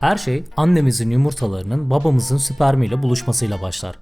Her şey annemizin yumurtalarının babamızın spermiyle buluşmasıyla başlar.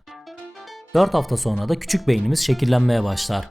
4 hafta sonra da küçük beynimiz şekillenmeye başlar.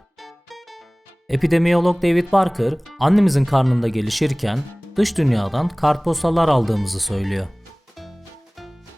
Epidemiyolog David Barker, annemizin karnında gelişirken dış dünyadan kartpostallar aldığımızı söylüyor.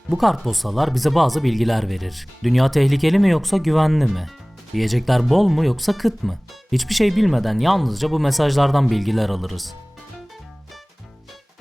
Bu kartpostallar bize bazı bilgiler verir. Dünya tehlikeli mi yoksa güvenli mi? Yiyecekler bol mu yoksa kıt mı? Hiçbir şey bilmeden yalnızca bu mesajlardan bilgiler alırız.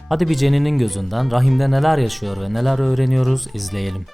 Hadi bir Jenny'nin gözünden rahimde neler yaşıyor ve neler öğreniyoruz izleyelim.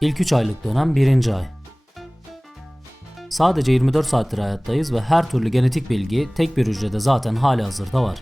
İlk 3 aylık dönem 1. ay. Sadece 24 saattir hayattayız ve her türlü genetik bilgi tek bir hücrede zaten hali hazırda var.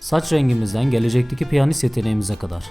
Saç rengimizden gelecekteki piyanist yeteneğimize kadar.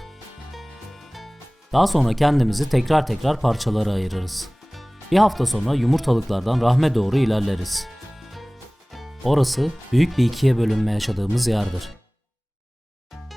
Daha sonra kendimizi tekrar tekrar parçalara ayırırız. Bir hafta sonra yumurtalıklardan rahme doğru ilerleriz. Orası büyük bir ikiye bölünme yaşadığımız yerdir.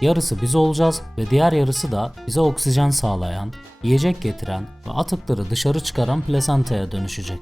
Yarısı biz olacağız ve diğer yarısı da bize oksijen sağlayan, yiyecek getiren ve atıkları dışarı çıkaran plasentaya dönüşecek.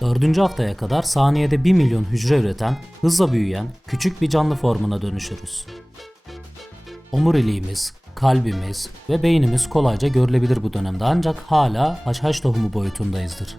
Dördüncü haftaya kadar saniyede 1 milyon hücre üreten, hızla büyüyen küçük bir canlı formuna dönüşürüz. Omuriliğimiz, kalbimiz ve beynimiz kolayca görülebilir bu dönemde ancak hala haşhaş tohumu boyutundayızdır.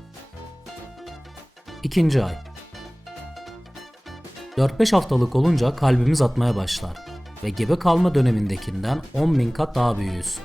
İkinci ay 4-5 haftalık olunca kalbimiz atmaya başlar ve gebe kalma dönemindekinden 10 bin kat daha büyüğüz.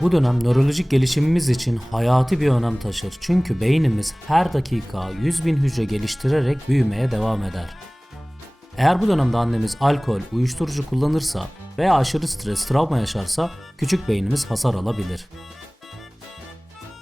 Bu dönem nörolojik gelişimimiz için hayati bir önem taşır çünkü beynimiz her dakika 100 bin hücre geliştirerek büyümeye devam eder. Eğer bu dönemde annemiz alkol, uyuşturucu kullanırsa veya aşırı stres, travma yaşarsa küçük beynimiz hasar alabilir.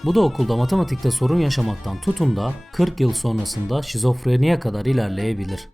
Bu da okulda matematikte sorun yaşamaktan tutun da 40 yıl sonrasında şizofreniye kadar ilerleyebilir.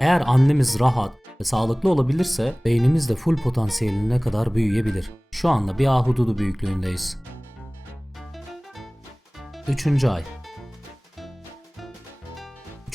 Eğer annemiz rahat ve sağlıklı olabilirse beynimiz de full potansiyeline kadar büyüyebilir. Şu anda bir ahududu büyüklüğündeyiz. 3. ay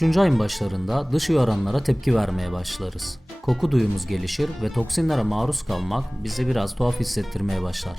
3. ayın başlarında dış uyaranlara tepki vermeye başlarız. Koku duyumuz gelişir ve toksinlere maruz kalmak bizi biraz tuhaf hissettirmeye başlar.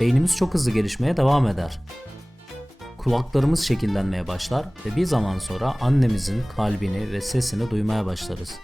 Beynimiz çok hızlı gelişmeye devam eder. Kulaklarımız şekillenmeye başlar ve bir zaman sonra annemizin kalbini ve sesini duymaya başlarız.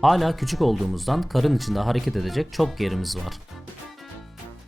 Hala küçük olduğumuzdan karın içinde hareket edecek çok yerimiz var.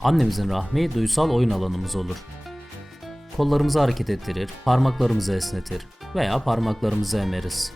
Annemizin rahmi duysal oyun alanımız olur. Kollarımızı hareket ettirir, parmaklarımızı esnetir veya parmaklarımızı emeriz.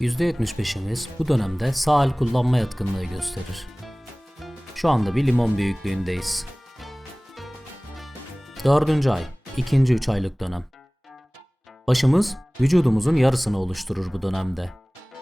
%75'imiz bu dönemde sağ el kullanma yatkınlığı gösterir. Şu anda bir limon büyüklüğündeyiz. 4. ay, 2. 3 aylık dönem. Başımız vücudumuzun yarısını oluşturur bu dönemde.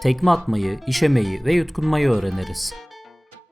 Tekme atmayı, işemeyi ve yutkunmayı öğreniriz.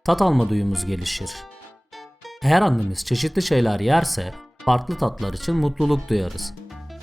Tat alma duyumuz gelişir. Eğer annemiz çeşitli şeyler yerse farklı tatlar için mutluluk duyarız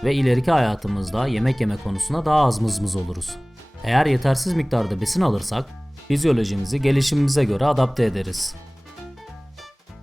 ve ileriki hayatımızda yemek yeme konusuna daha az mızmız oluruz. Eğer yetersiz miktarda besin alırsak fizyolojimizi gelişimimize göre adapte ederiz.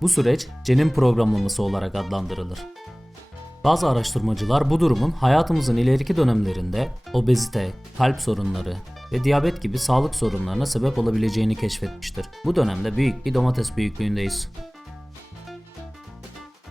Bu süreç cenin programlaması olarak adlandırılır. Bazı araştırmacılar bu durumun hayatımızın ileriki dönemlerinde obezite, kalp sorunları ve diyabet gibi sağlık sorunlarına sebep olabileceğini keşfetmiştir. Bu dönemde büyük bir domates büyüklüğündeyiz.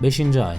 5. ay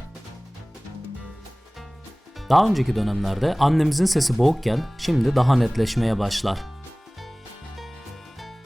Daha önceki dönemlerde annemizin sesi boğukken şimdi daha netleşmeye başlar.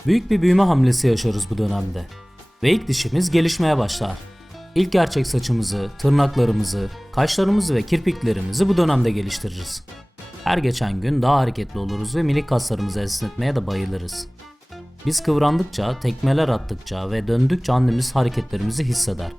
Büyük bir büyüme hamlesi yaşarız bu dönemde. Ve ilk dişimiz gelişmeye başlar. İlk gerçek saçımızı, tırnaklarımızı, kaşlarımızı ve kirpiklerimizi bu dönemde geliştiririz. Her geçen gün daha hareketli oluruz ve minik kaslarımızı esnetmeye de bayılırız. Biz kıvrandıkça, tekmeler attıkça ve döndükçe annemiz hareketlerimizi hisseder.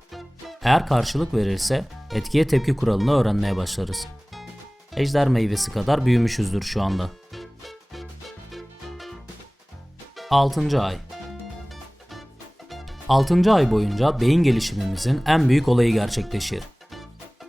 Eğer karşılık verirse etkiye tepki kuralını öğrenmeye başlarız. Ejder meyvesi kadar büyümüşüzdür şu anda. 6. ay 6. ay boyunca beyin gelişimimizin en büyük olayı gerçekleşir.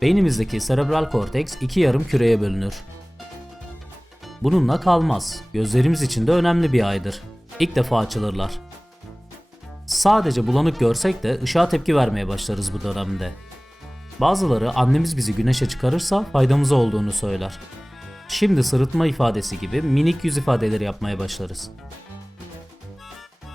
Beynimizdeki serebral korteks iki yarım küreye bölünür. Bununla kalmaz. Gözlerimiz için de önemli bir aydır. İlk defa açılırlar. Sadece bulanık görsek de ışığa tepki vermeye başlarız bu dönemde. Bazıları annemiz bizi güneşe çıkarırsa faydamıza olduğunu söyler. Şimdi sırıtma ifadesi gibi minik yüz ifadeleri yapmaya başlarız.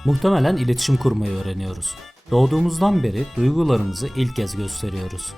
Muhtemelen iletişim kurmayı öğreniyoruz. Doğduğumuzdan beri duygularımızı ilk kez gösteriyoruz.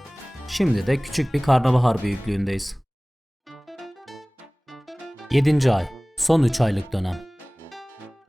Şimdi de küçük bir karnabahar büyüklüğündeyiz. 7. ay, son 3 aylık dönem.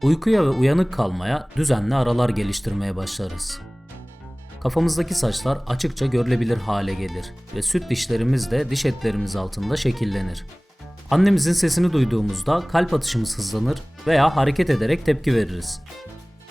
Uykuya ve uyanık kalmaya düzenli aralar geliştirmeye başlarız. Kafamızdaki saçlar açıkça görülebilir hale gelir ve süt dişlerimiz de diş etlerimiz altında şekillenir. Annemizin sesini duyduğumuzda kalp atışımız hızlanır veya hareket ederek tepki veririz.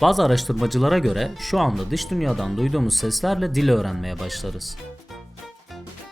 Bazı araştırmacılara göre şu anda dış dünyadan duyduğumuz seslerle dil öğrenmeye başlarız.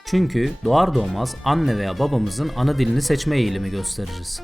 Çünkü doğar doğmaz anne veya babamızın ana dilini seçme eğilimi gösteririz.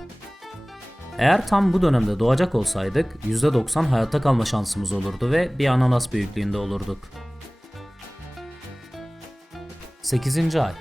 Eğer tam bu dönemde doğacak olsaydık %90 hayatta kalma şansımız olurdu ve bir ananas büyüklüğünde olurduk. 8. ay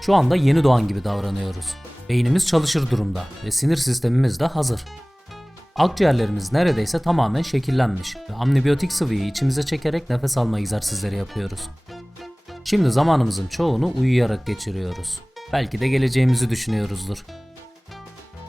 Şu anda yeni doğan gibi davranıyoruz. Beynimiz çalışır durumda ve sinir sistemimiz de hazır. Akciğerlerimiz neredeyse tamamen şekillenmiş ve amnibiyotik sıvıyı içimize çekerek nefes alma egzersizleri yapıyoruz. Şimdi zamanımızın çoğunu uyuyarak geçiriyoruz. Belki de geleceğimizi düşünüyoruzdur.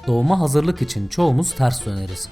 Doğuma hazırlık için çoğumuz ters döneriz.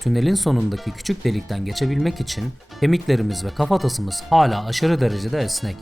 Tünelin sonundaki küçük delikten geçebilmek için kemiklerimiz ve kafatasımız hala aşırı derecede esnek.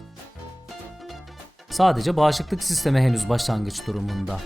Sadece bağışıklık sistemi henüz başlangıç durumunda.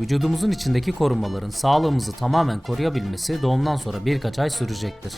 Vücudumuzun içindeki korumaların sağlığımızı tamamen koruyabilmesi doğumdan sonra birkaç ay sürecektir.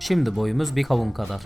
Şimdi boyumuz bir kavun kadar.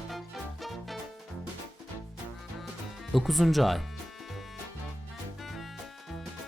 9. ay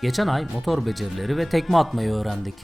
Geçen ay motor becerileri ve tekme atmayı öğrendik.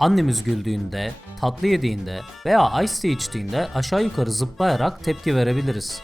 Annemiz güldüğünde, tatlı yediğinde veya ice tea içtiğinde aşağı yukarı zıplayarak tepki verebiliriz.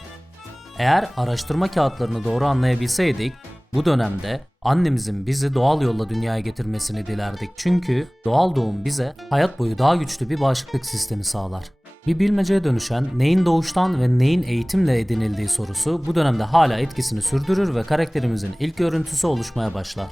Eğer araştırma kağıtlarını doğru anlayabilseydik, bu dönemde annemizin bizi doğal yolla dünyaya getirmesini dilerdik. Çünkü doğal doğum bize hayat boyu daha güçlü bir bağışıklık sistemi sağlar. Bir bilmeceye dönüşen neyin doğuştan ve neyin eğitimle edinildiği sorusu bu dönemde hala etkisini sürdürür ve karakterimizin ilk görüntüsü oluşmaya başlar.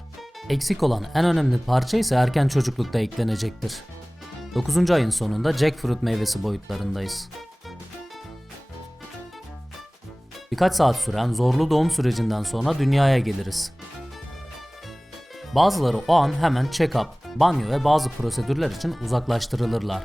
Eksik olan en önemli parça ise erken çocuklukta eklenecektir. 9. ayın sonunda jackfruit meyvesi boyutlarındayız. Birkaç saat süren zorlu doğum sürecinden sonra dünyaya geliriz. Bazıları o an hemen check-up, banyo ve bazı prosedürler için uzaklaştırılırlar.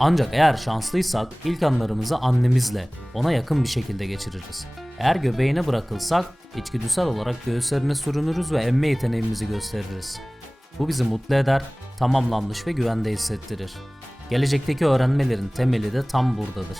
Ancak eğer şanslıysak ilk anlarımızı annemizle ona yakın bir şekilde geçiririz. Eğer göbeğine bırakılsak içgüdüsel olarak göğüslerine sürünürüz ve emme yeteneğimizi gösteririz. Bu bizi mutlu eder, tamamlanmış ve güvende hissettirir. Gelecekteki öğrenmelerin temeli de tam buradadır.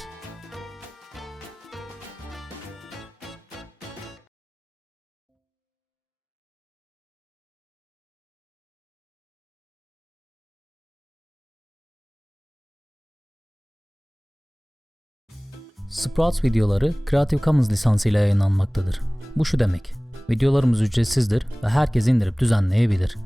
Sprouts videoları Creative Commons lisansıyla yayınlanmaktadır. Bu şu demek. Videolarımız ücretsizdir ve herkes indirip düzenleyebilir.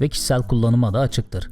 Ve kişisel kullanıma da açıktır.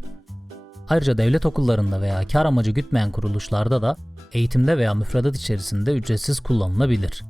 Ayrıca devlet okullarında veya kar amacı gütmeyen kuruluşlarda da eğitimde veya müfredat içerisinde ücretsiz kullanılabilir.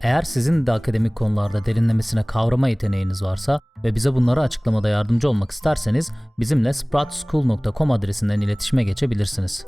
Eğer sizin de akademik konularda derinlemesine kavrama yeteneğiniz varsa ve bize bunları açıklamada yardımcı olmak isterseniz bizimle sproutschool.com adresinden iletişime geçebilirsiniz.